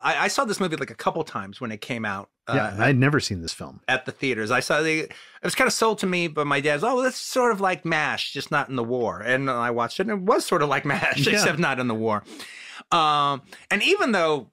I, I, saw this movie like a couple times when it came out. Yeah, uh, I'd never seen this film at the theaters. I saw the. It was kind of sold to me, but my dad's, oh, that's sort of like Mash, just not in the war. And I watched it, and it was sort of like Mash, yeah. except not in the war. Um, and even though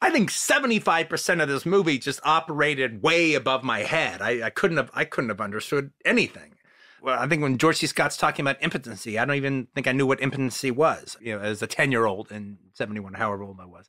I think 75% of this movie just operated way above my head. I, I, couldn't have I couldn't have understood anything. Well, I think when George C. Scott's talking about impotency, I don't even think I knew what impotency was, you know, as a 10-year-old in 71, however old I was.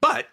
But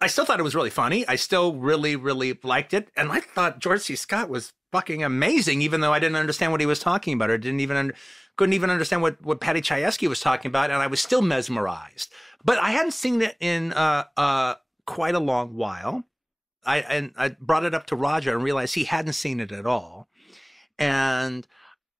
I still thought it was really funny. I still really, really liked it. And I thought George C. Scott was fucking amazing, even though I didn't understand what he was talking about or didn't even under, couldn't even understand what, what Paddy Chayefsky was talking about. And I was still mesmerized. But I hadn't seen it in uh, uh, quite a long while. I and I brought it up to Roger and realized he hadn't seen it at all. And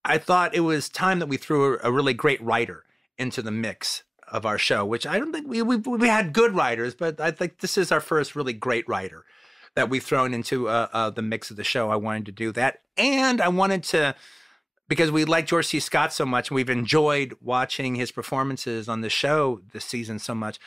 I thought it was time that we threw a, a really great writer into the mix of our show, which I don't think we, we, we had good writers, but I think this is our first really great writer that we've thrown into uh, uh, the mix of the show. I wanted to do that, and I wanted to because we like George C. Scott so much, and we've enjoyed watching his performances on the show this season so much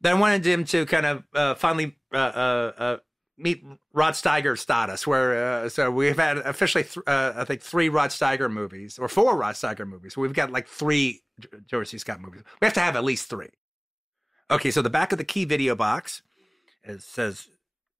that I wanted him to kind of uh, finally uh, uh, uh, meet Rod Steiger status, where uh, so we've had officially th- I think three Rod Steiger movies or four Rod Steiger movies. We've got like three George C. Scott movies. We have to have at least three. Okay, so the back of the key video box it says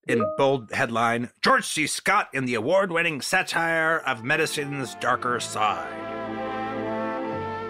in bold headline George C. Scott in the award winning satire of medicine's darker side.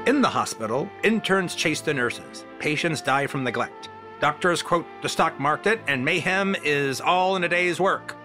In the hospital, interns chase the nurses. Patients die from neglect. Doctors quote the stock market, and mayhem is all in a day's work.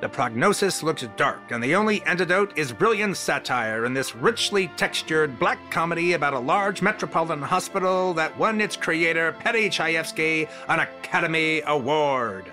The prognosis looks dark, and the only antidote is brilliant satire in this richly textured black comedy about a large metropolitan hospital that won its creator, Paddy Chayefsky, an Academy Award.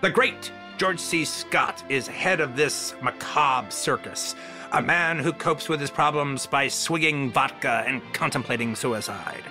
The great George C. Scott is head of this macabre circus, a man who copes with his problems by swigging vodka and contemplating suicide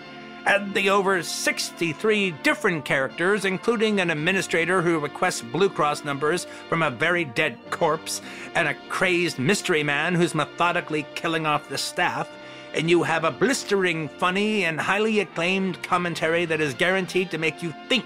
the over 63 different characters, including an administrator who requests Blue Cross numbers from a very dead corpse, and a crazed mystery man who's methodically killing off the staff, and you have a blistering, funny, and highly acclaimed commentary that is guaranteed to make you think,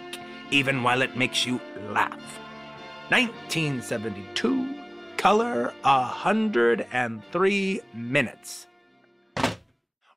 even while it makes you laugh. 1972, color 103 minutes.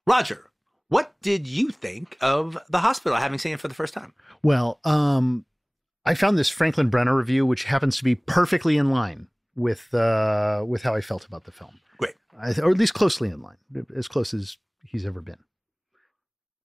Roger, what did you think of the hospital, having seen it for the first time? Well, um, I found this Franklin Brenner review, which happens to be perfectly in line with uh, with how I felt about the film. Great, I, or at least closely in line, as close as he's ever been.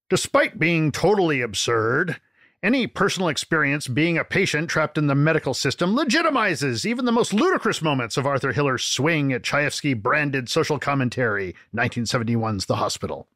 Despite being totally absurd, any personal experience being a patient trapped in the medical system legitimizes even the most ludicrous moments of Arthur Hiller's swing at Chayefsky branded social commentary, 1971's The Hospital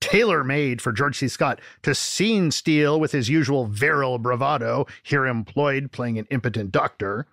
tailor made for George C. Scott to scene steal with his usual virile bravado, here employed playing an impotent doctor.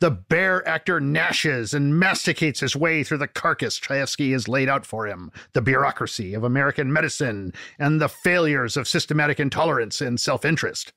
The bear actor gnashes and masticates his way through the carcass Chayefsky has laid out for him, the bureaucracy of American medicine, and the failures of systematic intolerance and self interest.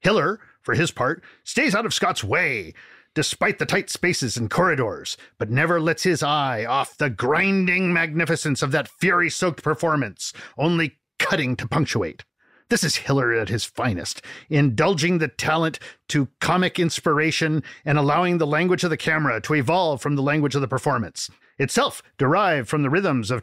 Hiller, for his part, stays out of Scott's way, despite the tight spaces and corridors, but never lets his eye off the grinding magnificence of that fury soaked performance, only cutting to punctuate. This is Hiller at his finest, indulging the talent to comic inspiration and allowing the language of the camera to evolve from the language of the performance, itself derived from the rhythms of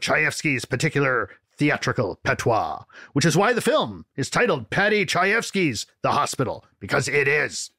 Chayefsky's particular theatrical patois, which is why the film is titled Paddy Chayefsky's The Hospital, because it is.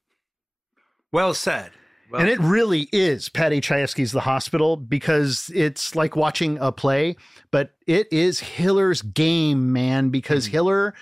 Well said. Well, and it really is Paddy Chayefsky's The Hospital because it's like watching a play, but it is Hiller's game, man, because mm-hmm. Hiller,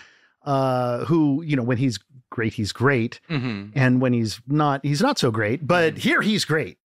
uh, who, you know, when he's great, he's great. Mm-hmm. And when he's not, he's not so great, but mm-hmm. here he's great.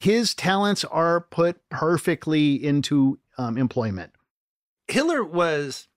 His talents are put perfectly into um, employment. Hiller was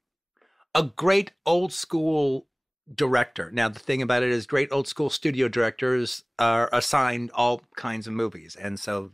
a great old school director. Now, the thing about it is, great old school studio directors are assigned all kinds of movies. And so,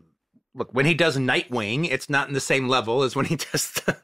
look, when he does Nightwing, it's not in the same level as when he does the,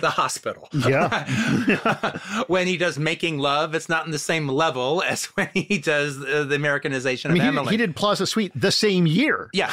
the hospital. Yeah. when he does Making Love, it's not in the same level as when he does uh, the Americanization I mean, of Emily. He did Plaza Suite the same year. Yeah.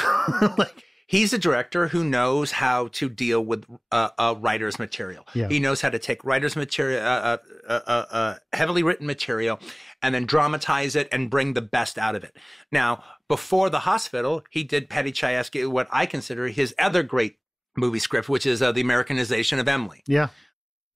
like, he's a director who knows how to deal with uh, uh, writer's material. Yeah. He knows how to take writer's material, uh, uh, uh, uh, heavily written material, and then dramatize it and bring the best out of it. Now, before the hospital, he did Paddy Chayefsky, what I consider his other great movie script, which is uh, the Americanization of Emily. Yeah.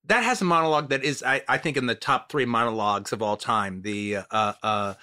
That has a monologue that is, I, I think, in the top three monologues of all time. The uh, uh,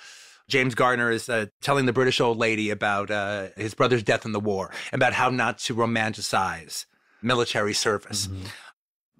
James Garner is uh, telling the British old lady about uh, his brother's death in the war, about how not to romanticize military service. Mhm.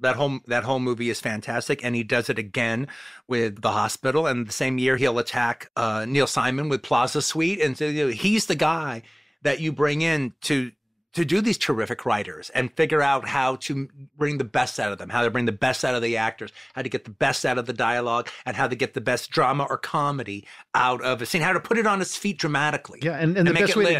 That whole that whole movie is fantastic, and he does it again with the hospital. And the same year, he'll attack uh, Neil Simon with Plaza Suite, and so you know, he's the guy that you bring in to to do these terrific writers and figure out how to bring the best out of them, how to bring the best out of the actors, how to get the best out of the dialogue, and how to get the best drama or comedy out of a scene, how to put it on its feet dramatically. Yeah, and, and, And the best way to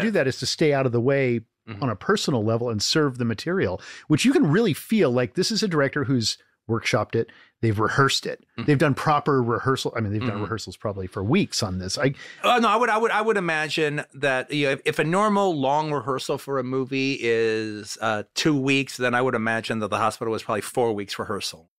do that is to stay out of the way Mhm. on a personal level and serve the material, which you can really feel like this is a director who's workshopped it. They've rehearsed it. Mhm. They've done proper rehearsal. I mean, they've done Mhm. rehearsals probably for weeks on this. I Oh no, I would, I would, I would imagine that you know, if, if a normal long rehearsal for a movie is uh, two weeks, then I would imagine that the hospital was probably four weeks rehearsal.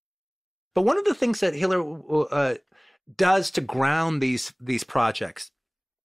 But one of the things that Hiller uh, does to ground these these projects,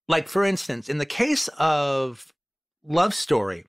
like for instance, in the case of Love Story,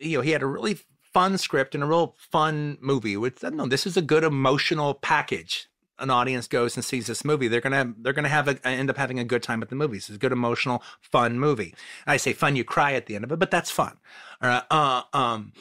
you know, he had a really fun script and a real fun movie. With no, this is a good emotional package. An audience goes and sees this movie, they're gonna they're gonna have a, end up having a good time at the movies. It's a good emotional, fun movie. I say fun, you cry at the end of it, but that's fun. All right. Uh, um,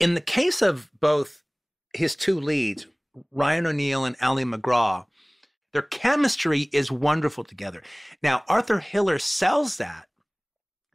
in the case of both his two leads, Ryan O'Neal and Ali MacGraw, their chemistry is wonderful together. Now, Arthur Hiller sells that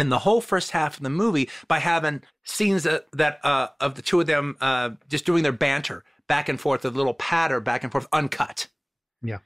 in the whole first half of the movie by having scenes that, that uh, of the two of them uh, just doing their banter back and forth, a little patter back and forth, uncut. Yeah.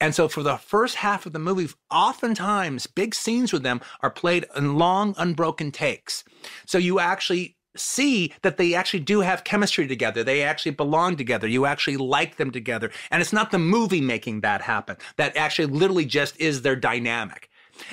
And so for the first half of the movie, oftentimes big scenes with them are played in long, unbroken takes. So you actually see that they actually do have chemistry together. They actually belong together. You actually like them together. And it's not the movie making that happen. That actually literally just is their dynamic.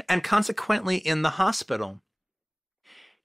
And consequently, in the hospital,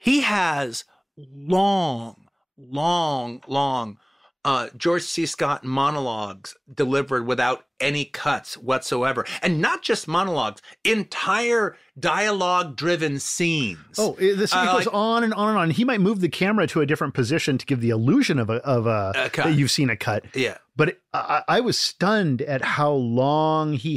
he has long, long, long uh, George C. Scott monologues delivered without any cuts whatsoever. And not just monologues, entire dialogue driven scenes. oh, it- this Uh, goes like- on and on and on. He might move the camera to a different position to give the illusion of a of a, A cut. that you've seen a cut. yeah. But it, I, I was stunned at how long he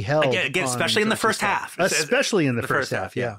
held. Again, especially in the first half. Especially in the, first, half, yeah.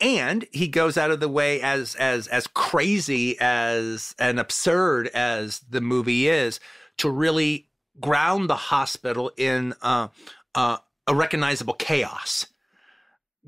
And he goes out of the way as as as crazy as and absurd as the movie is to really ground the hospital in uh, uh, a recognizable chaos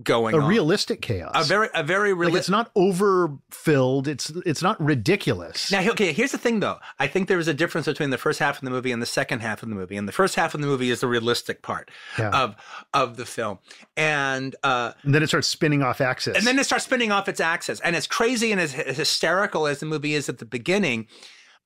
going A on. realistic chaos. a very a very like real. it's not overfilled. It's it's not ridiculous. Now, okay, here's the thing though. I think there is a difference between the first half of the movie and the second half of the movie. And the first half of the movie is the realistic part Yeah. of of the film. And uh and then it starts spinning off axis. and then it starts spinning off its axis. And as crazy and as, as hysterical as the movie is at the beginning,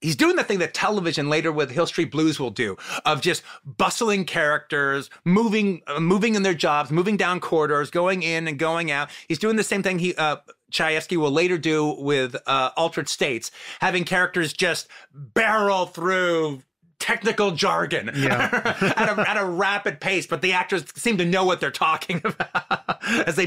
he's doing the thing that television later with Hill Street Blues will do of just bustling characters, moving, uh, moving in their jobs, moving down corridors, going in and going out. He's doing the same thing he, uh, Chayefsky will later do with uh, Altered States, having characters just barrel through technical jargon Yeah. at, a, at a rapid pace, but the actors seem to know what they're talking about as they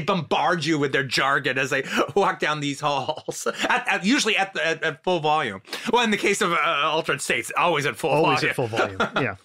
bombard you with their jargon as they walk down these halls, at, at, usually at, the, at, full volume. Well, in the case of uh, Altered States, always at full always volume. at full volume. Yeah.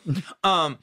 Um,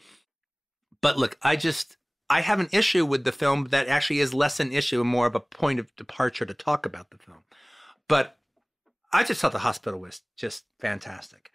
but look, I just I have an issue with the film that actually is less an issue and more of a point of departure to talk about the film. But I just thought the hospital was just fantastic.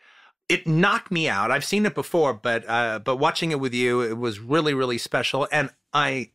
It knocked me out. I've seen it before, but uh, but watching it with you, it was really really special. And I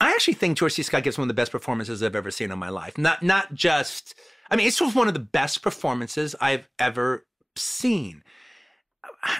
I actually think George C. Scott gives one of the best performances I've ever seen in my life. Not not just I mean, it's just one of the best performances I've ever seen.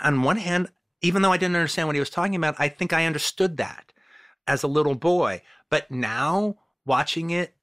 On one hand, even though I didn't understand what he was talking about, I think I understood that as a little boy. But now watching it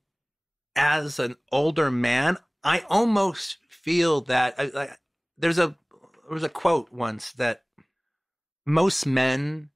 as an older man, I almost feel that I, I, there's a there was a quote once that most men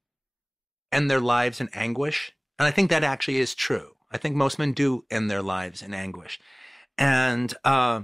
end their lives in anguish, and I think that actually is true. I think most men do end their lives in anguish, and uh,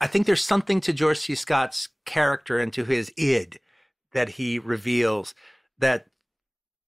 I think there's something to George C. Scott's character and to his id that he reveals that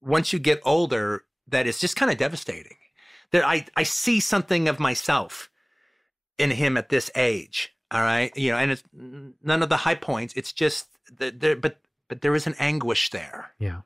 once you get older, that is just kind of devastating. That I, I see something of myself in him at this age. All right. You know, and it's none of the high points. It's just that there, but, but there is an anguish there. Yeah.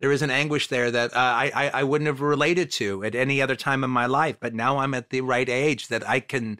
There is an anguish there that uh, I, I, I wouldn't have related to at any other time in my life. But now I'm at the right age that I can,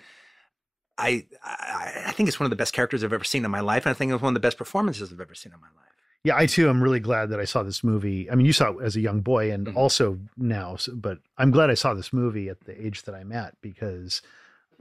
I, I, I think it's one of the best characters I've ever seen in my life. And I think it's one of the best performances I've ever seen in my life. Yeah, I too I'm really glad that I saw this movie. I mean, you saw it as a young boy and mm-hmm. also now, but I'm glad I saw this movie at the age that I'm at because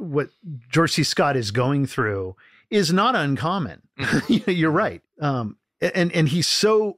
what George C. Scott is going through is not uncommon. Mm-hmm. You're right. Um, and and he's so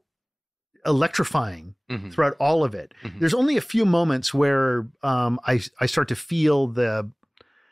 electrifying mm-hmm. throughout all of it. Mm-hmm. There's only a few moments where um, I I start to feel the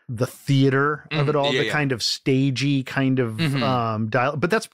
the theater of it mm-hmm. all, yeah, the yeah. kind of stagey kind of mm-hmm. um, dial. But that's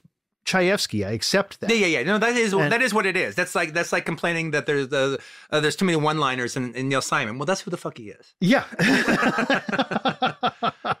Chayefsky. I accept that. Yeah, yeah, yeah. No, that is and, that is what it is. That's like that's like complaining that there's the uh, there's too many one-liners in, in, Neil Simon. Well, that's who the fuck he is. Yeah.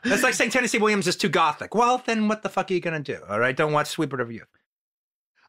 that's like saying Tennessee Williams is too gothic. Well, then what the fuck are you gonna do? All right, don't watch Sweet Bird of Youth.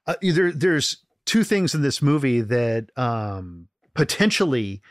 Uh, there, there's two things in this movie that um, potentially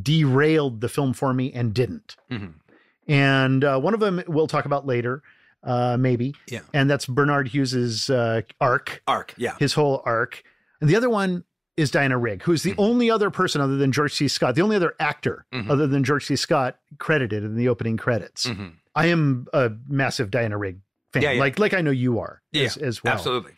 derailed the film for me and didn't. Mm-hmm. And uh, one of them we'll talk about later uh, maybe. Yeah. And that's Barnard Hughes's uh, arc. Arc, yeah. His whole arc. And the other one is Diana Rigg, who's the mm-hmm. only other person other than George C. Scott, the only other actor mm-hmm. other than George C. Scott credited in the opening credits. Mm-hmm. I am a massive Diana Rigg fan, yeah, yeah. like like I know you are yeah, as, as well. Absolutely.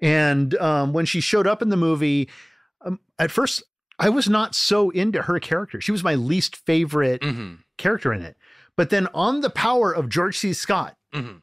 And um, when she showed up in the movie, um, at first I was not so into her character. She was my least favorite mm-hmm. character in it. But then on the power of George C. Scott, mm-hmm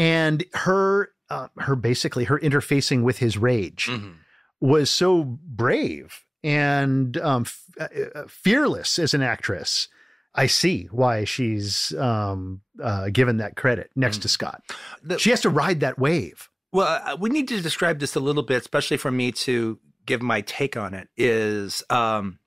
and her uh, her basically her interfacing with his rage mm-hmm. was so brave and um, f- uh, uh, fearless as an actress. I see why she's um, uh, given that credit next mm-hmm. to Scott. The, she has to ride that wave. Well, uh, we need to describe this a little bit, especially for me to give my take on it. Is um,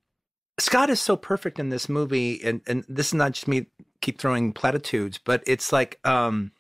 Scott is so perfect in this movie, and and this is not just me keep throwing platitudes, but it's like um,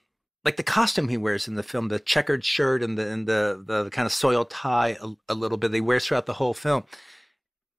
like the costume he wears in the film, the checkered shirt and the and the the, kind of soiled tie a, a, little bit. They wears throughout the whole film.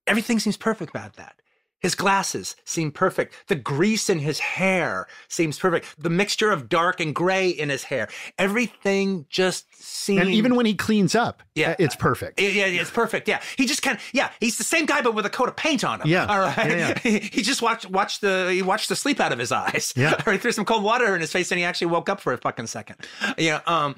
Everything seems perfect about that. His glasses seem perfect. The grease in his hair seems perfect. The mixture of dark and gray in his hair. Everything just seems. And even when he cleans up, yeah, it's perfect. Yeah, yeah it's perfect. Yeah, he just kind of yeah, he's the same guy but with a coat of paint on him. Yeah, all right. Yeah, yeah. he just watched watched the he watched the sleep out of his eyes. Yeah, or he threw some cold water in his face and he actually woke up for a fucking second. Yeah, um,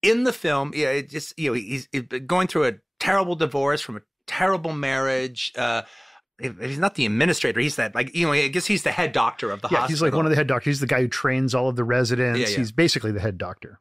in the film, yeah, it just you know he's, he's going through a terrible divorce from a terrible marriage. Uh, he's not the administrator. He's that like you know I guess he's the head doctor of the yeah, hospital. He's like one of the head doctors. He's the guy who trains all of the residents. Yeah, yeah. He's basically the head doctor.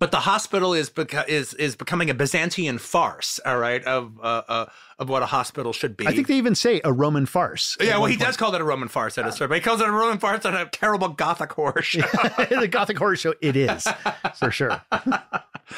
But the hospital is beca- is is becoming a Byzantine farce. All right, of uh, uh, of what a hospital should be. I think they even say a Roman farce. Yeah, well, he point. does call it a Roman farce at a certain, but he calls it a Roman farce on a terrible Gothic horror show. the Gothic horror show, it is for sure.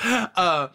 uh,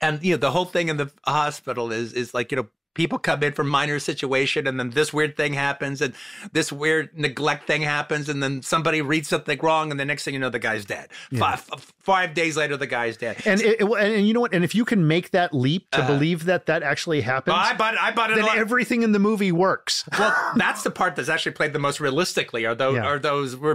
and you know the whole thing in the hospital is is like you know people come in from minor situation and then this weird thing happens and this weird neglect thing happens and then somebody reads something wrong and the next thing you know the guy's dead. Yeah. five, five days later the guy's dead. And it, and you know what? And if you can make that leap to uh, believe that that actually happens I bought, I bought it then everything in the movie works. Well that's the part that's actually played the most realistically are those yeah. are those were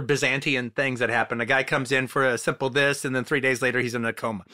Byzantine things that happen. A guy comes in for a simple this and then three days later he's in a coma.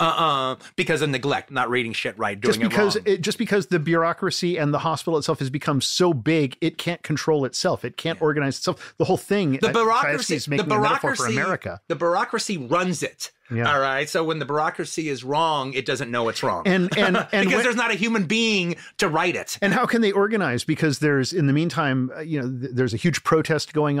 Uh-uh because of neglect not reading shit right doing just because it, it just because the bureaucracy bureaucracy and the hospital itself has become so big it can't control itself. It can't yeah. organize itself. The whole thing. The uh, bureaucracy is making the bureaucracy, for America. The bureaucracy runs it. Yeah. All right. So when the bureaucracy is wrong, it doesn't know it's wrong. And and, and because when, there's not a human being to write it. And how can they organize? Because there's in the meantime, uh, you know, th- there's a huge protest going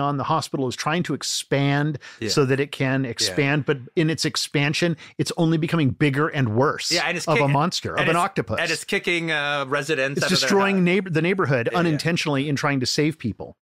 on. The hospital is trying to expand yeah. so that it can expand, yeah. but in its expansion, it's only becoming bigger and worse. Yeah, and it's of a monster, of an octopus, and it's kicking uh, residents. It's destroying neighbor the neighborhood unintentionally in trying to save people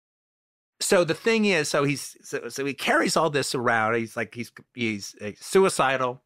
so the thing is, so he's so, so he carries all this around. He's like he's he's suicidal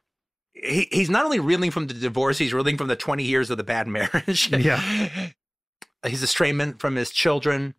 he, he's not only reeling from the divorce, he's reeling from the 20 years of the bad marriage. Yeah. he's estranged from his children.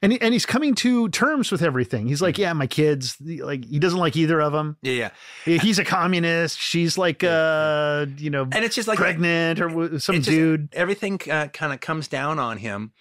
and he, and he's coming to terms with everything. He's like, yeah, my kids, like he doesn't like either of them. Yeah, yeah. He's a communist. She's like, uh, you know, And it's just like pregnant or w- some it just- dude. everything uh, kind of comes down on him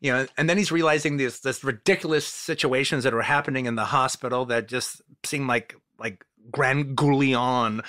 you know and then he's realizing these this ridiculous situations that are happening in the hospital that just seem like like Grand Guignol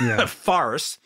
Yeah. farce.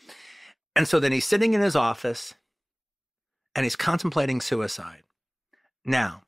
And so then he's sitting in his office and he's contemplating suicide. Now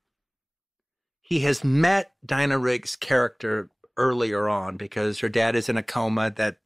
he has met Diana Rigg's character earlier on because her dad is in a coma that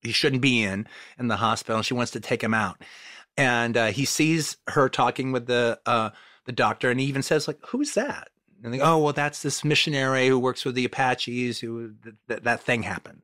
he shouldn't be in in the hospital and she wants to take him out. And uh, he sees her talking with the uh, the doctor, and he even says like, "Who's that?" And they go, "Oh, well, that's this missionary who works with the Apaches. Who th- th- that thing happened."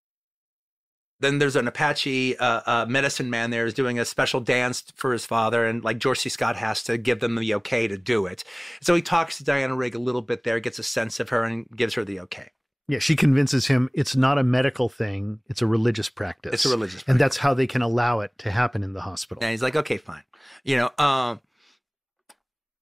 Then there's an Apache uh, uh, medicine man there is doing a special dance for his father, and like George C. Scott has to give them the okay to do it. So he talks to Diana Rigg a little bit there, gets a sense of her, and gives her the okay. Yeah, she convinces him it's not a medical thing; it's a religious practice. It's a religious, and that's how they can allow it to happen in the hospital. And he's like, okay, fine. You know, um,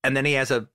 and then he has a,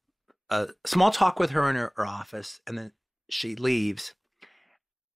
a small talk with her in her, her office, and then she leaves.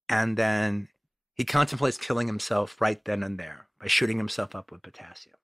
And then he contemplates killing himself right then and there by shooting himself up with potassium.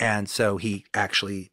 And so he actually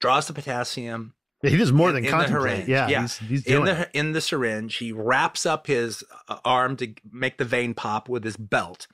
draws the potassium Yeah, he does more in- than in the contemplate. syringe, yeah, yeah. he's, he's in doing the it. in the syringe. He wraps up his uh, arm to make the vein pop with his belt,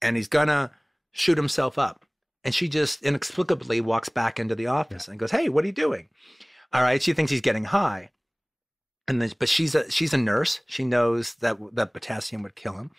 and he's gonna shoot himself up. And she just inexplicably walks back into the office and goes, "Hey, what are you doing?" All right, she thinks he's getting high, and then but she's a she's a nurse. She knows that that potassium would kill him,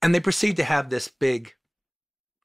and they proceed to have this big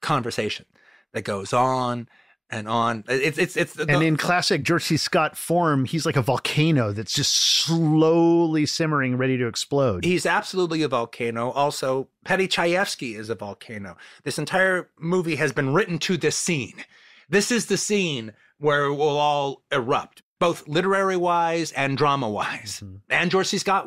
conversation that goes on and on. It's it's it's the, And in classic George C. Scott form, he's like a volcano that's just slowly simmering, ready to explode. He's absolutely a volcano. Also, Paddy Chayefsky is a volcano. This entire movie has been written to this scene. This is the scene where it will all erupt, both literary wise and drama wise, Mhm. and George C. Scott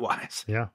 wise. yeah.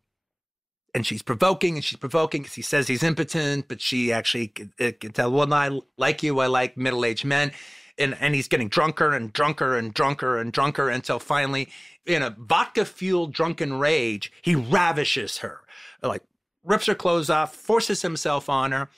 And she's provoking and she's provoking because he says he's impotent, but she actually can, can tell, well, I like you. I like middle aged men. And, and he's getting drunker and drunker and drunker and drunker until finally, in a vodka fueled drunken rage, he ravishes her, like rips her clothes off, forces himself on her,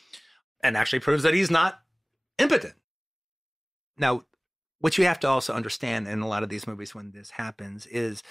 and actually proves that he's not impotent. Now, what you have to also understand in a lot of these movies when this happens is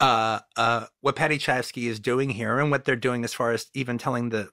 uh, uh, what Paddy Chayefsky is doing here and what they're doing as far as even telling the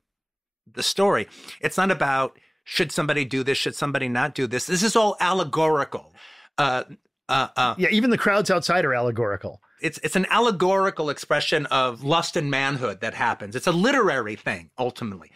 the story. It's not about should somebody do this, should somebody not do this. This is all allegorical. Uh, uh, uh, Yeah, even the crowds outside are allegorical. it's it's an allegorical expression of lust and manhood that happens. It's a literary thing ultimately.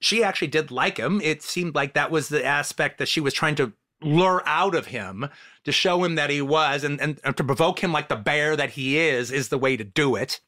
She actually did like him. It seemed like that was the aspect that she was trying to lure out of him to show him that he was and, and, and to provoke him like the bear that he is is the way to do it.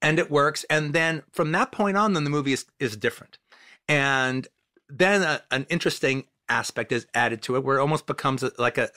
And it works. And then from that point on, then the movie is, is different. And then a, an interesting aspect is added to it where it almost becomes a, like a,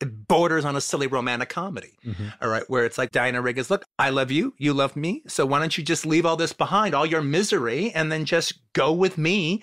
it borders on a silly romantic comedy. Mm-hmm. All right, where it's like Diana Rigg is, look, I love you, you love me, so why don't you just leave all this behind, all your misery, and then just go with me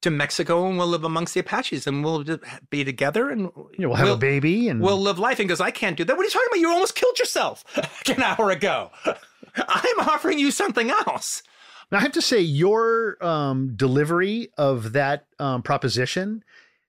to Mexico and we'll live amongst the Apaches and we'll just be together and You know, we'll have a baby and we'll live life. And goes, I can't do that. What are you talking about? You almost killed yourself an hour ago. I'm offering you something else. Now, I have to say, your um, delivery of that um, proposition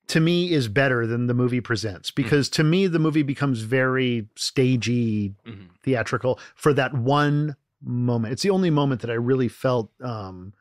to me is better than the movie presents because to me, the movie becomes very stagey, Mhm. theatrical for that one moment. It's the only moment that I really felt um,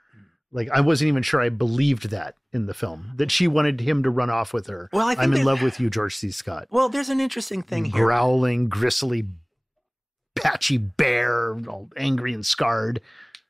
like I wasn't even sure I believed that in the film that she wanted him to run off with her. Well, I think I'm in love with you, George C. Scott. Well, there's an interesting thing here. Growling, gristly, patchy bear, all angry and scarred.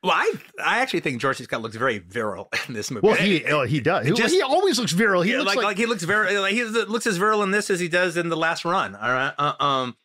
Well, I I actually think George C. Scott looks very virile in this movie. Well, he oh, he does. He, Just- he always looks virile. He Yeah, looks like, like, like he looks very like he looks as virile in this as he does in the last run. All right. Uh, um,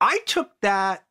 I took that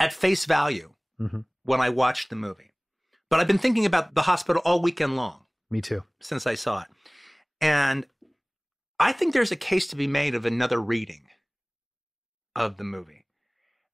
at face value Mhm. when I watched the movie, but I've been thinking about the hospital all weekend long me too. since I saw it, and I think there's a case to be made of another reading of the movie.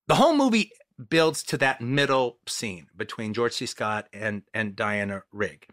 The whole movie builds to that middle scene between George C. Scott and and Diana Rigg.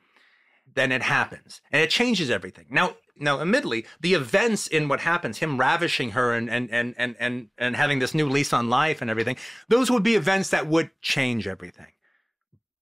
then it happens and it changes everything. Now, now, admittedly, the events in what happens, him ravishing her and and and and and and having this new lease on life and everything, those would be events that would change everything.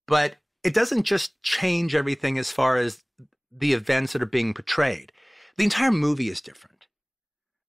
But it doesn't just change everything as far as the events that are being portrayed. The entire movie is different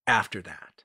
after that.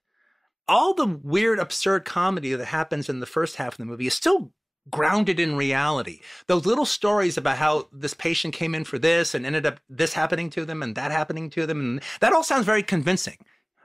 All the weird, absurd comedy that happens in the first half of the movie is still grounded in reality. Those little stories about how this patient came in for this and ended up this happening to them and that happening to them, and that all sounds very convincing.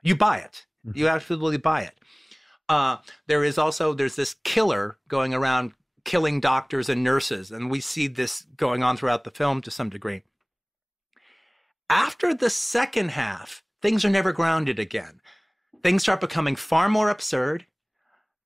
You buy it. Mm-hmm. You absolutely buy it. Uh, there is also there's this killer going around killing doctors and nurses, and we see this going on throughout the film to some degree. After the second half, things are never grounded again. Things start becoming far more absurd.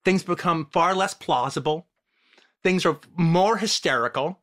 Things become far less plausible things are more hysterical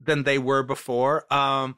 than they were before. Um,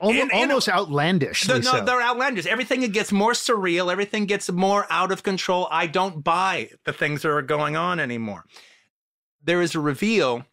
almost, and, almost outlandish. They're, no, they're outlandish. Everything gets more surreal. Everything gets more out of control. I don't buy the things that are going on anymore. There is a reveal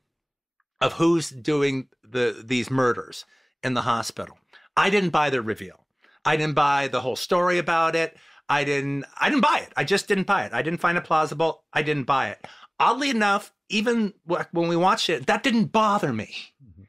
of who's doing the these murders in the hospital. I didn't buy the reveal. I didn't buy the whole story about it. I didn't I didn't buy it. I just didn't buy it. I didn't find it plausible. I didn't buy it. Oddly enough, even when we watched it, that didn't bother me. Mm-hmm.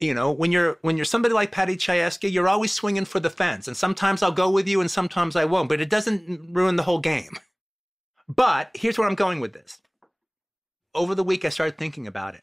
You know, when you're when you're somebody like Paddy Chayefsky, you're always swinging for the fence, and sometimes I'll go with you, and sometimes I won't. But it doesn't ruin the whole game. But here's where I'm going with this. Over the week, I started thinking about it.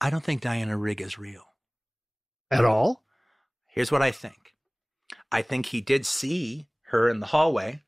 I don't think Diana Rigg is real at all. Here's what I think. I think he did see her in the hallway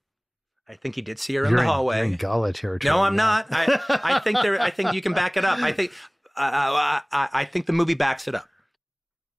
I think he did see her in you're the hallway. In, in Gala territory. No, I'm not. I, I think there. I think you can back it up. I think. Uh, uh I, I think the movie backs it up.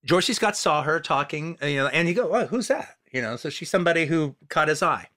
George C. Scott saw her talking, you know, and he go, "Oh, who's that?" You know, so she's somebody who caught his eye.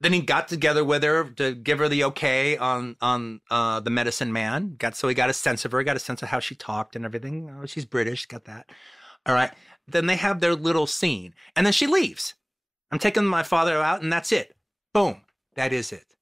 Then he got together with her to give her the okay on on uh, the medicine man. Got so he got a sense of her, got a sense of how she talked and everything. Oh, she's British, got that. All right. Then they have their little scene, and then she leaves. I'm taking my father out, and that's it. Boom. That is it.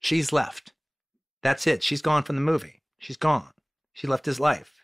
She's left. That's it. She's gone from the movie. She's gone. She left his life.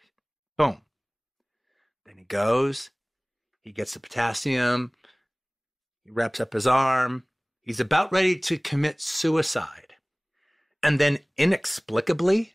Boom. Then he goes, he gets the potassium, he wraps up his arm, he's about ready to commit suicide. And then inexplicably,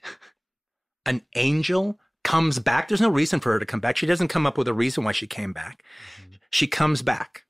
an angel comes back. There's no reason for her to come back. She doesn't come up with a reason why she came back. Mm-hmm. She comes back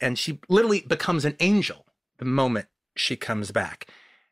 and she literally becomes an angel the moment she comes back.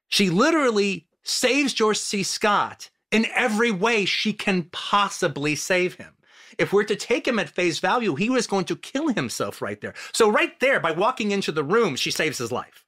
She literally saves George C. Scott in every way she can possibly save him. If we're to take him at face value, he was going to kill himself right there. So, right there, by walking into the room, she saves his life.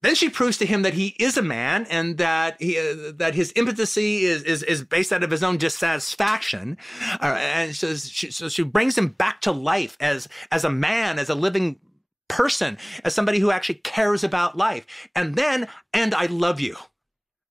Then she proves to him that he is a man and that he, uh, that his impotency is, is, is based out of his own dissatisfaction. Uh, and so she, so she brings him back to life as, as a man, as a living person, as somebody who actually cares about life. And then, and I love you.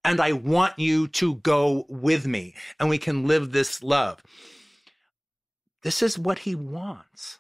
And I want you to go with me and we can live this love. This is what he wants.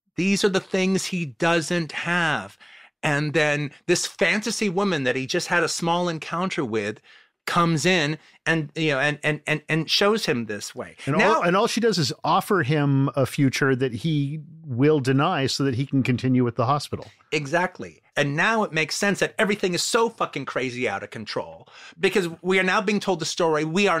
These are the things he doesn't have. And then this fantasy woman that he just had a small encounter with comes in and you know and and and, and shows him this way and now, all, and all she does is offer him a future that he will deny so that he can continue with the hospital exactly and now it makes sense that everything is so fucking crazy out of control because we are now being told the story. We are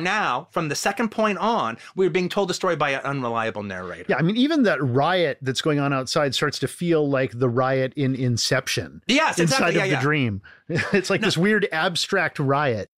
now, from the second point on, we're being told the story by an unreliable narrator. Yeah, I mean, even that riot that's going on outside starts to feel like the riot in Inception. Yes, inside exactly. of yeah, the yeah. dream. It's like no. this weird abstract riot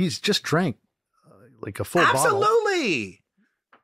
he's just drank uh, like a full Absolutely. bottle. Absolutely.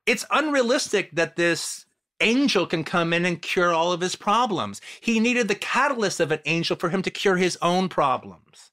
It's unrealistic that this angel can come in and cure all of his problems. He needed the catalyst of an angel for him to cure his own problems.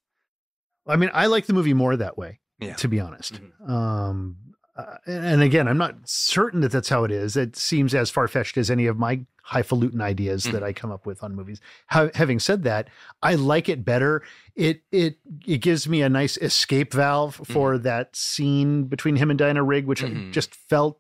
I mean, I like the movie more that way, yeah. to be honest. Mm-hmm. Um, uh, and again, I'm not certain that that's how it is. It seems as far fetched as any of my highfalutin ideas mm-hmm. that I come up with on movies. How, having said that, I like it better. It it it gives me a nice escape valve for mm-hmm. that scene between him and Diana Rigg, which mm-hmm. just felt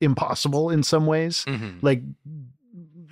impossible in some ways. Mm-hmm. Like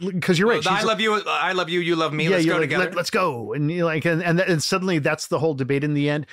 because you're right. I love you. I love you. You love me. Yeah, let's go like, together. Let, us go. And you like, and, and and suddenly that's the whole debate in the end.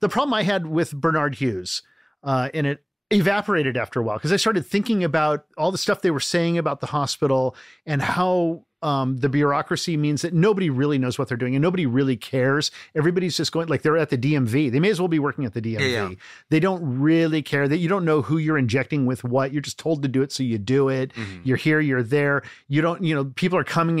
The problem I had with Barnard Hughes uh, and it evaporated after a while because I started thinking about all the stuff they were saying about the hospital and how um, the bureaucracy means that nobody really knows what they're doing and nobody really cares. Everybody's just going like they're at the DMV. They may as well be working at the DMV. Yeah, yeah. They don't really care that you don't know who you're injecting with what. You're just told to do it, so you do it. Mhm. You're here, you're there. You don't, you know, people are coming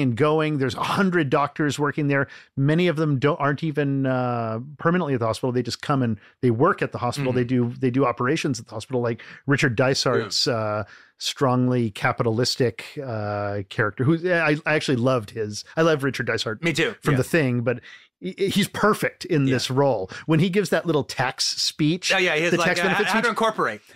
and going. There's a hundred doctors working there. Many of them don't aren't even uh, permanently at the hospital. They just come and they work at the hospital. Mhm. They do they do operations at the hospital, like Richard Dysart's uh, strongly capitalistic uh, character. Who I, I actually loved his. I love Richard Dysart Me too. from yeah. the thing, but he's perfect in Yeah. this role when he gives that little tax speech. Oh yeah, he's the like tax uh, benefit how to incorporate.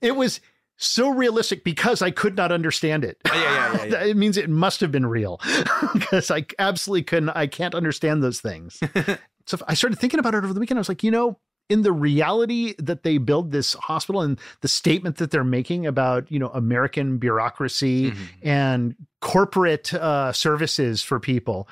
It was so realistic because I could not understand it. Oh, yeah, yeah, yeah. it means it must have been real because I absolutely couldn't. I can't understand those things. so I started thinking about it over the weekend. I was like, you know, in the reality that they build this hospital and the statement that they're making about you know American bureaucracy Mhm. and corporate uh, services for people,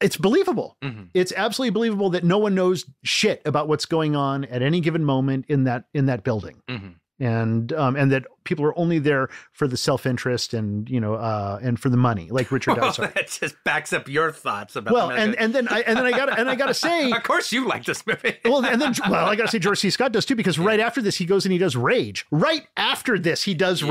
it's believable. Mhm. It's absolutely believable that no one knows shit about what's going on at any given moment in that in that building Mhm. And um, and that people are only there for the self interest and you know uh, and for the money, like Richard Well, Dysart. that just backs up your thoughts about. well, and and then I and then I got and I got to say. of course you like this movie. Well, and then well, I got to say George C. Scott does too because right after this he goes and he does Rage. Right after this he does Yeah,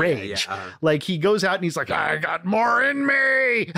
Rage. yeah, uh-huh. Like he goes out and he's like, I got more in me.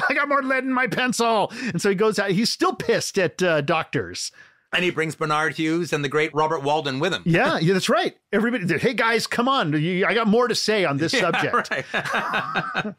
I got more lead in my pencil. And so he goes out. He's still pissed at uh, doctors. And he brings Barnard Hughes and the great Robert Walden with him. Yeah, yeah, that's right. Everybody, hey guys, come on. You- I got more to say on this subject. Right.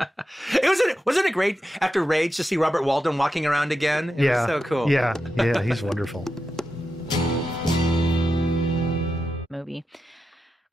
it wasn't wasn't it great after Rage to see Robert Walden walking around again? It yeah, was so cool. Yeah, yeah, he's wonderful. movie.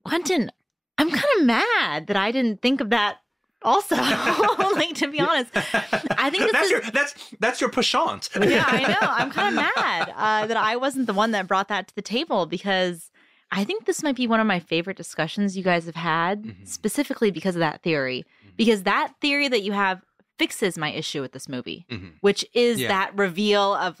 Quentin, I'm kind of mad that I didn't think of that also. like to be honest, I think this that's is your that's that's your pushant. yeah, I know. I'm kind of mad uh, that I wasn't the one that brought that to the table because I think this might be one of my favorite discussions you guys have had, Mhm. specifically because of that theory. Mhm. Because that theory that you have fixes my issue with this movie, Mhm. which is Yeah. that reveal of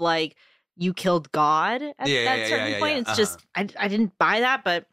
like you killed God at Yeah, that yeah, certain point. It's Uh-huh. just I, I didn't buy that, but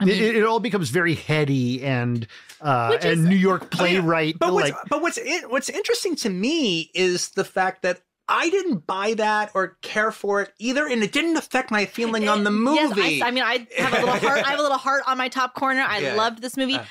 I mean, it, it all becomes very heady and uh, Which is- and New York Oh, yeah. playwright. But what's like, but what's in, what's interesting to me is the fact that I didn't buy that or care for it either, and it didn't affect my feeling on the movie. Yes, I, I mean, I have a little heart. I have a little heart on my top corner. I Yeah. loved this movie. Uh.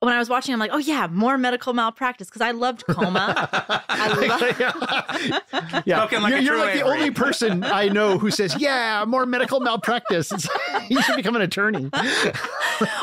When I was watching, I'm like, oh yeah, more medical malpractice because I loved Coma. I yeah, yeah. Like you're you're like the Avery. only person I know who says, "Yeah, more medical malpractice." You should become an attorney.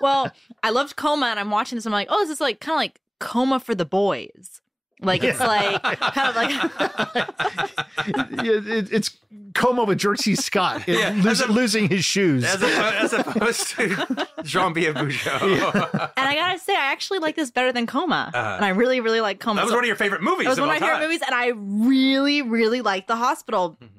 well, I loved Coma, and I'm watching this. I'm like, oh, this is like kind of like Coma for the boys. Like it's like kind of like Yeah, it, it's coma with George C. Scott it- Yeah, lose- a- losing his shoes. as, opposed, as opposed to Geneviève Bujold. and I gotta say, I actually like this better than Coma, Uh-huh. and I really, really like Coma. That was So- one of your favorite movies. That was of one of my favorite movies, and I really, really liked The Hospital. Mhm.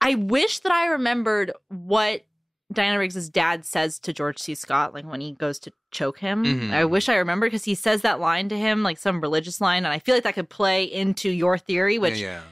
I wish that I remembered what Diana Riggs's dad says to George C. Scott, like when he goes to choke him. Mhm. I wish I remember because he says that line to him, like some religious line, and I feel like that could play into your theory, which yeah,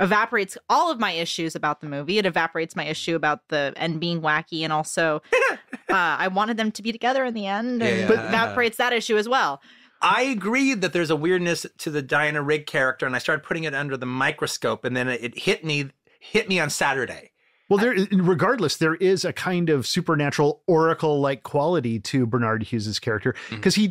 evaporates all of my issues about the movie. It evaporates my issue about the end being wacky, and also uh, I wanted them to be together in the end, and Yeah, yeah. evaporates that issue as well. I agreed that there's a weirdness to the Diana Rigg character, and I started putting it under the microscope, and then it hit me hit me on Saturday. Well, there, regardless, there is a kind of supernatural oracle-like quality to Barnard Hughes's character Mm-hmm. because he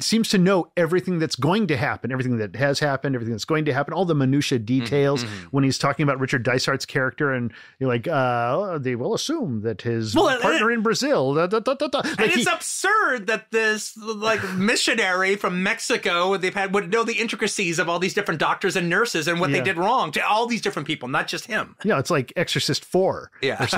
seems to know everything that's going to happen, everything that has happened, everything that's going to happen, all the minutia details. mhm. When he's talking about Richard Dysart's character, and you're like, uh, they will assume that his Well, partner in Brazil, da, da, da, da. And Like it's he- absurd that this like missionary from Mexico they've had would know the intricacies of all these different doctors and nurses and what they did wrong to all these different people, not just him. yeah, it's like Exorcist Four Yeah. Or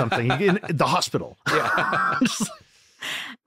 something in the hospital. Yeah.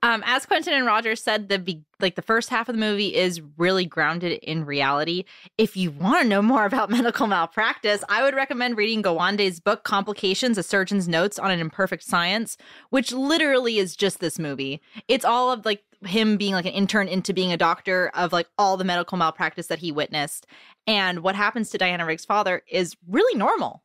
Um, as Quentin and Roger said, the be- like the first half of the movie is really grounded in reality. If you want to know more about medical malpractice, I would recommend reading Gawande's book "Complications: A Surgeon's Notes on an Imperfect Science," which literally is just this movie. It's all of like him being like an intern into being a doctor of like all the medical malpractice that he witnessed, and what happens to Diana Rigg's father is really normal.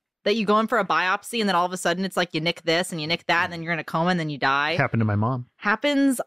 That you go in for a biopsy and then all of a sudden it's like you nick this and you nick that and then you're in a coma and then you die Happened to my mom. happens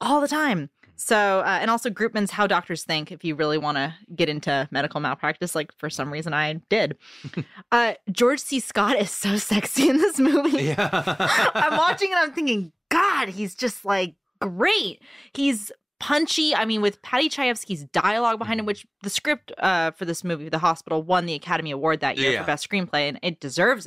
all the time. So, uh, and also Groopman's How Doctors Think, if you really want to get into medical malpractice, like for some reason I did. uh, George C. Scott is so sexy in this movie. Yeah. I'm watching and I'm thinking, God, he's just like great. He's punchy. I mean, with Paddy Chayefsky's dialogue behind him, which the script uh, for this movie, The Hospital, won the Academy Award that year Yeah. for Best Screenplay, and it deserves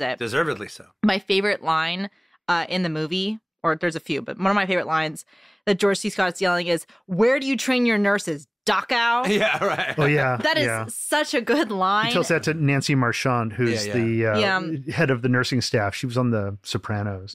it. Deservedly so. my favorite line uh, in the movie, or there's a few, but one of my favorite lines that George C. Scott's yelling is, "Where do you train your nurses, Dachau?" Yeah, right. Oh yeah, That is yeah. such a good line. He line. tells that to Nancy Marchand, who's Yeah, the uh, Yeah. head of the nursing staff. She was on The Sopranos.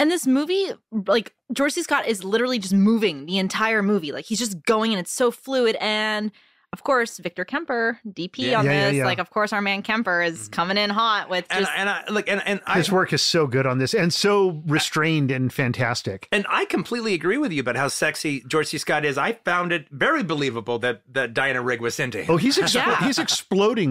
And this movie, like George C. Scott is literally just moving the entire movie. Like he's just going and it's so fluid. And of course, Victor Kemper, DP Yeah. on Yeah, yeah, this. yeah. Like, of course, our man Kemper is Mhm. coming in hot with And, just. and I look and, and I His work is so good on this and so restrained and fantastic. and I completely agree with you about how sexy George C. Scott is. I found it very believable that that Diana Rigg was into him. Oh, he's expl- Yeah. he's exploding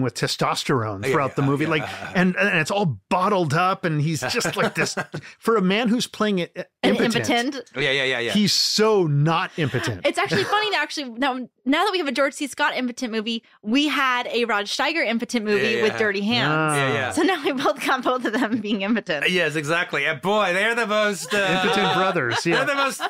with testosterone Yeah, throughout the movie, yeah. like, and and it's all bottled up, and he's just like this. For a man who's playing it uh, an impotent, impotent. yeah, yeah, yeah, yeah. he's so not impotent. It's actually funny to actually now now that we have a George C. Scott impotent movie, we had a Rod Steiger impotent movie Yeah, with. Dirty Hands. Ah. yeah, yeah. So now we both got both of them being impotent. Yes, exactly. And boy, they're the most uh, impotent brothers. They're the most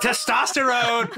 testosterone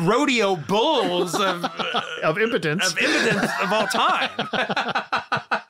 rodeo bulls of, uh, of impotence. of impotence of all time.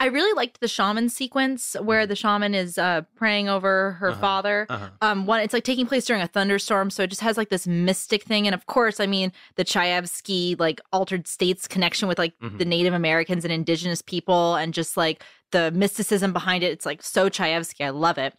I really liked the shaman sequence where the shaman is uh, praying over her Uh-huh. father. Uh-huh. Um, one, it's like taking place during a thunderstorm, so it just has like this mystic thing. And of course, I mean the Chayefsky like altered states connection with like Mhm. the Native Americans and indigenous people, and just like the mysticism behind it. It's like so Chayefsky. I love it.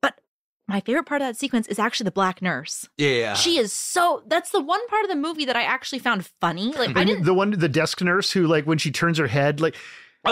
But my favorite part of that sequence is actually the black nurse. Yeah, yeah. She is so. That's the one part of the movie that I actually found funny. Like I didn't. the one, the desk nurse who, like, when she turns her head, like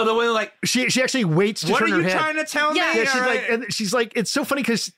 oh, the one like, she she actually waits to what are turn her you head. trying to tell Yeah. me? yeah, she's All like, and she's like, it's so funny because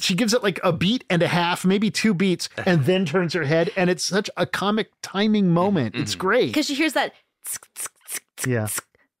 she gives it like a beat and a half, maybe two beats, and then turns her head, and it's such a comic timing moment. It's Mhm. great. because she hears that tsk, tsk, tsk, tsk, Yeah.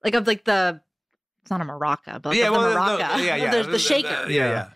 like of like the it's not a maraca, but like yeah, well, the the- maraca, the- yeah, yeah, the, the shaker, yeah, yeah.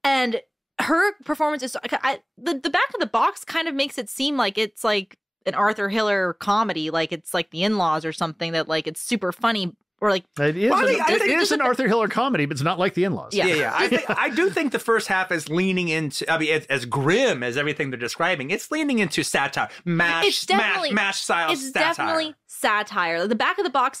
and her performance is I, I, the the back of the box kind of makes it seem like it's like an Arthur Hiller comedy, like it's like The In Laws or something that like it's super funny or like It is, Well, I an, think- I think is an a- Arthur Hiller comedy, but it's not like The In-Laws. Yeah. Yeah, yeah. I, think, I do think the first half is leaning into. I mean, it's as grim as everything they're describing. It's leaning into satire, mash, It's definitely- mash, mash style it's satire. definitely satire. The back of the box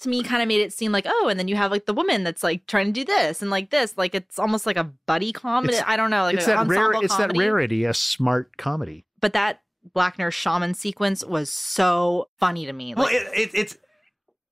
to me kind of made it seem like oh, and then you have like the woman that's like trying to do this and like this, like it's almost like a buddy comedy. It's- I don't know, like it's an that rare. ensemble It's that rarity, a smart comedy. But that Black Nurse Shaman sequence was so funny to me. Well, Like, it, it, it's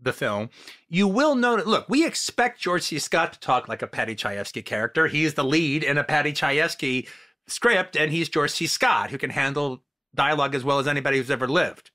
the film, you will note. Look, we expect George C. Scott to talk like a Paddy Chayefsky character. He's the lead in a Paddy Chayefsky script, and he's George C. Scott, who can handle dialogue as well as anybody who's ever lived.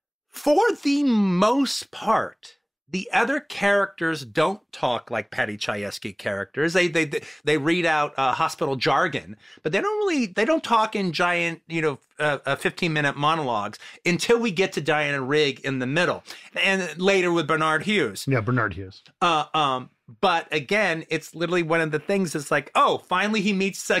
For the most part, the other characters don't talk like Paddy Chayefsky characters. They they they read out uh, hospital jargon, but they don't really they don't talk in giant you know uh, uh, 15 minute monologues until we get to Diana Rigg in the middle, and later with Barnard Hughes. yeah, Barnard Hughes. Uh, um, but again, it's literally one of the things. It's like, oh, finally he meets a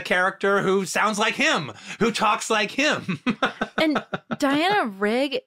character who sounds like him, who talks like him. and Diana Rigg,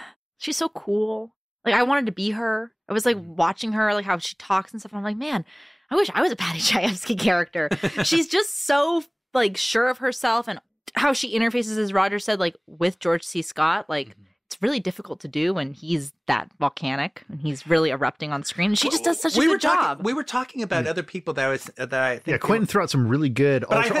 she's so cool. Like I wanted to be her. I was like watching her, like how she talks and stuff. And I'm like, man, I wish I was a Paddy Chayefsky character. She's just so like sure of herself and how she interfaces, as Roger said, like with George C. Scott. Like Mhm. It's really difficult to do when he's that volcanic and he's really erupting on screen. She just does such a we good were talking, job. We were talking about other people that I was that I think Yeah, Quentin were- threw out some really good alter, think-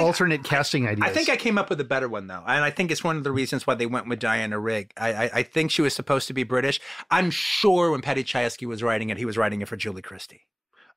alternate casting ideas. I think I came up with a better one though, and I think it's one of the reasons why they went with Diana Rigg. I, I, I think she was supposed to be British. I'm sure when Paddy Chayefsky was writing it, he was writing it for Julie Christie.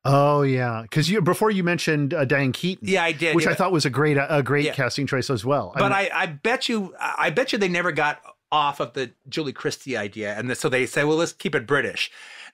Oh yeah, because you before you mentioned uh, Diane Keaton, Yeah, I did. which yeah. I thought was a great a great Yeah. casting choice as well. but mean, I, I bet you, I bet you, they never got off of the Julie Christie idea, and so they say, well, let's keep it British.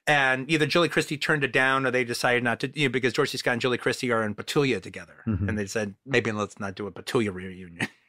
and either Julie Christie turned it down or they decided not to, you know, because George C. Scott and Julie Christie are in Petulia together, Mhm. and they said maybe let's not do a Petulia reunion.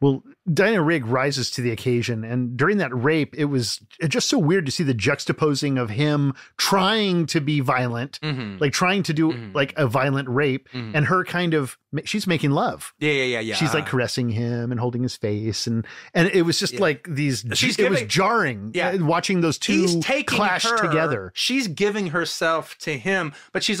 Well, Diana Rigg rises to the occasion, and during that rape, it was just so weird to see the juxtaposing of him trying to be violent, Mm-hmm. like trying to do Mhm. like a violent rape, Mhm. and her kind of she's making love. Yeah, yeah, yeah, yeah. She's like caressing him and holding his face, and and it was just Yeah. like these. She's it was jarring. Yeah. uh, watching those two he's taking clash her, together. She's giving herself to him, but she's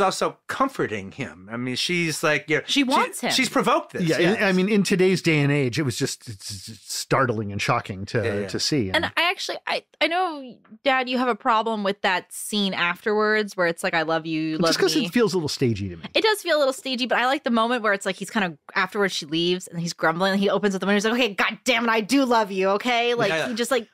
also comforting him. I mean, she's like, yeah, She wants him. She's provoked this. Yeah, yes. I mean, in today's day and age, it was just it's, it's startling and shocking to Yeah, yeah. to see. And I actually, I, I know, Dad, you have a problem with that scene afterwards where it's like, I love you, you love just because it feels a little stagey to me. It does feel a little stagey, but I like the moment where it's like he's kind of afterwards she leaves and he's grumbling and he opens up the window. He's like, "Okay, god damn it, I do love you." Okay, like Yeah. he just like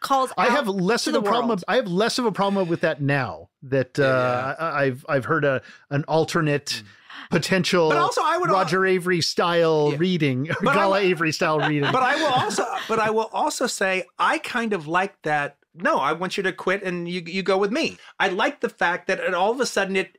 calls. I out have less to of a the problem. Of, I have less of a problem with that now that Yeah, uh, I- I've I've heard a an alternate potential, But also, I would al- Roger Avary style Yeah. reading, or But I Gala Avary style reading. but I will also, but I will also say, I kind of like that. No, I want you to quit and you you go with me. I like the fact that it, all of a sudden it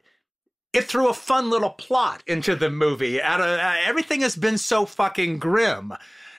it threw a fun little plot into the movie. Out of uh, everything has been so fucking grim.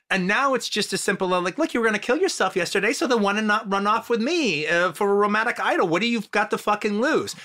And now it's just as simple as like, look, you were going to kill yourself yesterday, so then why not run off with me uh, for a romantic idol? What do you got to fucking lose?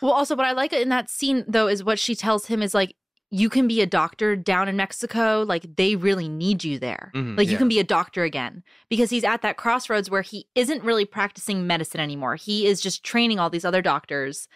Well, also, what I like in that scene though is what she tells him is like, you can be a doctor down in Mexico. Like they really need you there. Mhm, like you yeah. can be a doctor again because he's at that crossroads where he isn't really practicing medicine anymore. He is just training all these other doctors,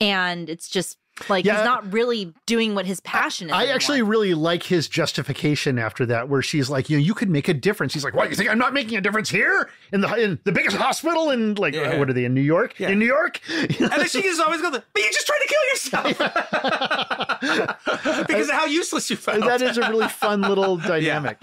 and it's just like Yeah. he's not really doing what his passion is. I anymore. actually really like his justification after that, where she's like, you know, you could make a difference. He's like, what? You think I'm not making a difference here in the in the biggest hospital in like Yeah. what are they in New York? Yeah. In New York? And then she just always goes, but you just tried to kill yourself because of how useless you felt. that is a really fun little dynamic.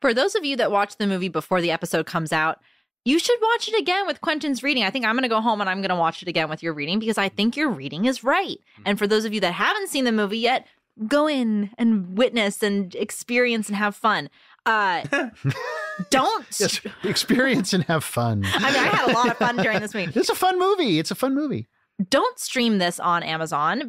For those of you that watch the movie before the episode comes out, you should watch it again with Quentin's reading. I think I'm going to go home and I'm going to watch it again with your reading because I think your reading is right. And for those of you that haven't seen the movie yet, go in and witness and experience and have fun. Uh, don't. Yes, experience and have fun. I mean, I had a lot of fun during this movie. It's a fun movie. It's a fun movie. Don't stream this on Amazon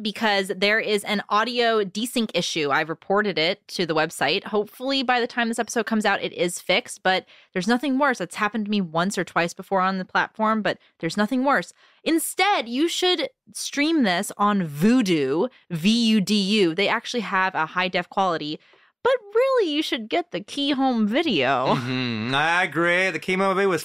because there is an audio desync issue. I've reported it to the website. Hopefully, by the time this episode comes out, it is fixed, but there's nothing worse. It's happened to me once or twice before on the platform, but there's nothing worse. Instead, you should stream this on Vudu, V U D U. They actually have a high def quality, but really, you should get the Kino video. Mhm, I agree. The chemo movie was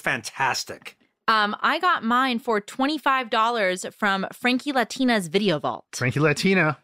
fantastic. Um, I got mine for $25 from Frankie Latina's Video Vault. Frankie Latina.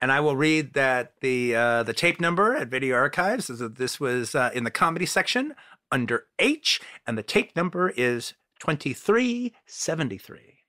And I will read that the uh, the tape number at Video Archives is that this was uh, in the comedy section under H, and the tape number is twenty three seventy three.